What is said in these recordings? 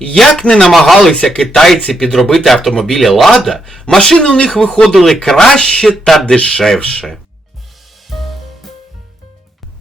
Як не намагалися китайці підробити автомобілі Лада, машини у них виходили краще та дешевше.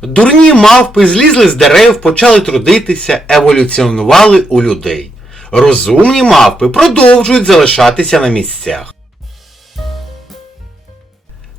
Дурні мавпи злізли з дерев, почали трудитися, еволюціонували у людей. Розумні мавпи продовжують залишатися на місцях.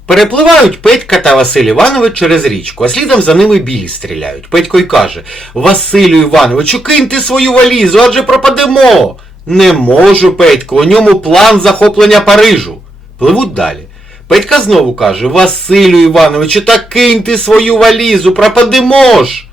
Перепливають Петька та Василь Іванович через річку, а слідом за ними білі стріляють. Петько й каже: Василю Івановичу, киньте свою валізу, адже пропадемо. Не можу, Петько, у ньому план захоплення Парижу. Пливуть далі. Петька знову каже: Василю Івановичу, та киньте свою валізу, пропадемо ж.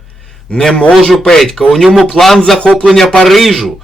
Не можу, Петько, у ньому план захоплення Парижу.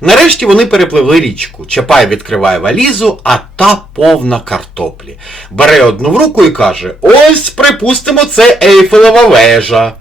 Нарешті вони перепливли річку. Чапай відкриває валізу, а та повна картоплі. Бере одну в руку і каже: Ось, припустимо, це Ейфелева вежа.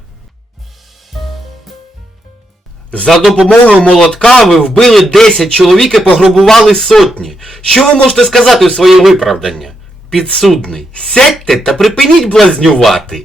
За допомогою молотка ви вбили 10 чоловік і пограбували сотні. Що ви можете сказати у своє виправдання? Підсудний, сядьте та припиніть блазнювати.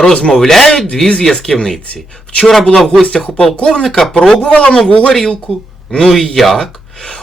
Розмовляють дві зв'язківниці. Вчора була в гостях у полковника, пробувала нову горілку. Ну і як?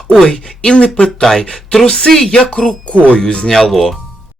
Ой, і не питай, труси як рукою зняло.